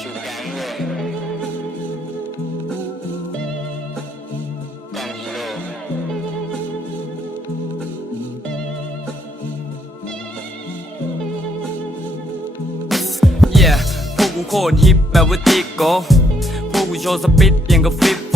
อยู่แก๊งพวกกูโคตรฮิปแบบว่าติโกพวกกูโชว์สปิดอย่างกับฟลิปโฟ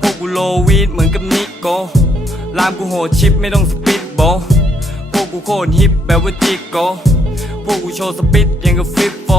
พวกกูโลวีดเหมือนกับนิโกลามกูโหดชิปไม่ต้องสปิดโบพวกกูโคตรฮิปแบบว่าติโกพวกกูโชว์สปิดอย่างกับฟลิปโฟ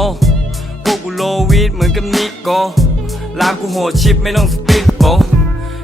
พวกกูโลวีดเหมือนกับนิโกรามกูโหดชิปไม่ต้องสปิดโบ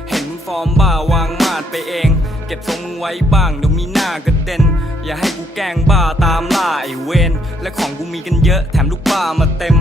เห็นมึงฟอร์มบ้าวางมาดไปเอง เก็บทรงมึงไว้บ้างเดี๋ยวมีหน้ากระเด็น อย่าให้กูแกล้งบ้าตามล่าไอเวนและของกูมีกันเยอะแถมลูกบ้ามาเต็ม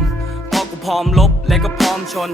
พราะกูพร้อมลบและก็พร้อมชน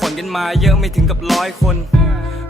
คนกันมาเยอะไม่ถึงกับร้อยคน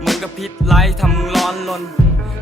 เหมือนกับพิษไล่ทำมึงร้อนลน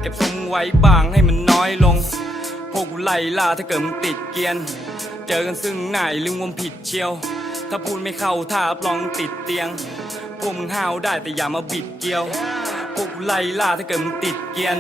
เก็บทรงมึงไว้บ้างให้มันน้อยลงพวกกูไล่ล่าถ้าเกิดมึงติดเกียน เจอกันซึ่งหน้ายลืมว่าผิดเชียว ถ้าพูดไม่เข้าท่ารับรองติดเตียง พวกมึงห้าวได้แต่อย่ามาบิดเกลียว พวกกูไล่ล่าถ้าเกิดมึงติดเกียน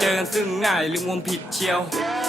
เจอกันซึ่งง่ายลืมวมผิดเชียว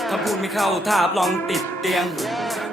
ถ้าพูดไม่เข้าท่ารับรองติดเตียง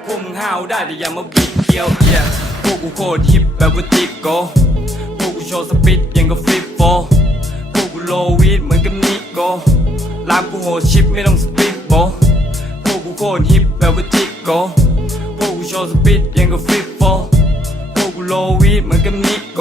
พวกมึงห้าวได้แต่อย่ามาบิดเกลียวเยพวกกูโคตรฮิปแบบว่าจิกโก พวกกูโชว์สปิดย่างกับฟลิปโฟพวกกูโลวีดเหมือนกับนิโกรามกูโหดชิปไม่ต้องสปิดโบพวก โคตรฮิปแบบว่าจิกโกพวกกูโชว์สปิดอย่างกับฟิปโฟพวกกูโลวีดเหมือนกับนิโก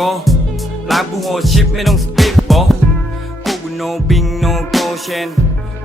รามกูโหดชิปไม่ต้องสปิดโบพวกกูโนบิงโนโกเชน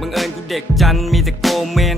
บังเอิญกูเด็กจันมีแต่โกเมน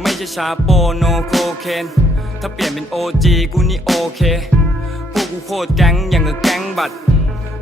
ไม่ใช่ชาโปโนโคเคนถ้าเปลี่ยนเป็น OG กูนี่โอเค พวกกูโคตรแก๊งอย่างกับแก๊งบัตร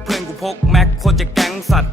เพื่อนกูพกแม็กโคตรจะแก๊งสัตว์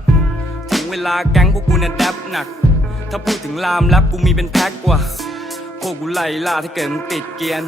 ถึงเวลาแก๊งพวกกูน่ะแดบหนัก ถ้าพูดถึงลามแรปกูมีเป็นแพ็กกว่า พวกกูไล่ล่าถ้าเกิดมึงติดเกียน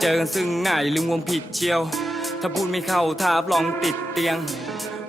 เจอกันซึ่งง่ายลืมวงผิดเชียว ถ้าพูดไม่เข้าท่ารับรองติดเตียง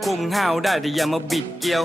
พวกมึงห้าวได้แต่อย่ามาบิดเกียว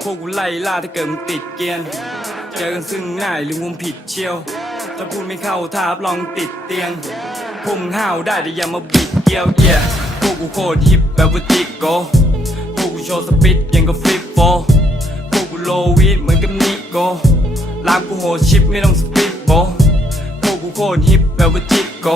พวกกูไล่ล่าถ้าเกิดมึงติดเกียน เจอกันซึ่งง่ายลืมวงผิดเชียว ถ้าพูดไม่เข้าท่ารับรองติดเตียงพวกมึงห้าวได้แต่อย่ามาบิดเกียวเย่พวกกูโคตรฮิปแบบว่าจิโกพวกกูโชว์สปิดย่างกับฟลิปโฟพวกกูโลวีดเหมือนกับนิโกรามกูโหดชิปไม่ต้องสปิด โบพวกกูโคตรฮิปแบบว่าจิกโก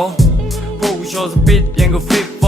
พวกกูโชว์สปิดยังกับฟลิปโฟ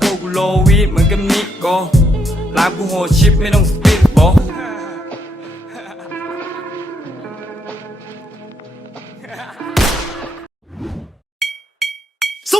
พวกกูโลวีเหมือนกับนิโกรามกูโหดชิปไม่ต้องสปิดโบส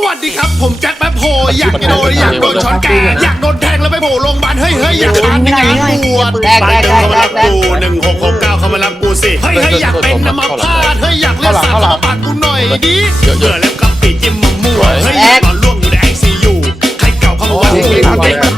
วัสดีครับ ผมแจ็คแป๊บโฮอยากจะโดนอยากโดนช้อนแกงอยากโดนแทงแล้วไปโผล่โรงพยาบาลเฮ้ยเฮ้ยอยากทานในงานบวชแรกบ้านแรกเดิมเขามารับแรกกูหนึ่งหกหกเก้าเขามารับกูสิเฮ้ยเฮ้ยอยากเป็นน้ำมันพาดเฮ้ยอยากเลือดสาดเข้ามาปากกูหน่อยดิเยอะแล้วกับปีจิ้มมะม่วงเฮ้ยอยากนอนร่วงอยู่ในไอซียูใครเก่าเข้ามาวัดกู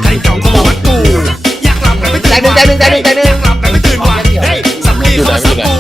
ใครเก่าเข้ามาวัดกูอยากหลับแต่ไม่ตื่นใจหนึ่งใจหนึ่งใจหนึ่งใจหนึ่งอยากหลับแต่ไม่ตื่นว่ะเฮ้ยสำลีเข้ามาสับกู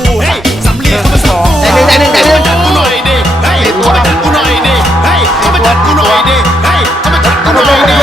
ดกูหน่อยดิเฮ้ยเข้ามาจัดกูหน่อยดิ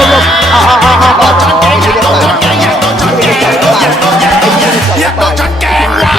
อยากโดนช้อนแกงอยากโดนช้อนแกงอยากโดนช้อนแกงอยากโดนอยากโดนอยากโดนช้อนแกงว่ะ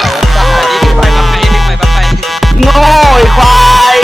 โง่ไอ้ควาย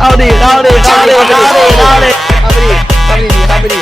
เอาดิเอาดิเอาดิเอาดิเอาดิเข้าไปดิเข้าไปดิเข้าไปดิ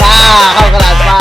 จ้าเข้ากระดาษ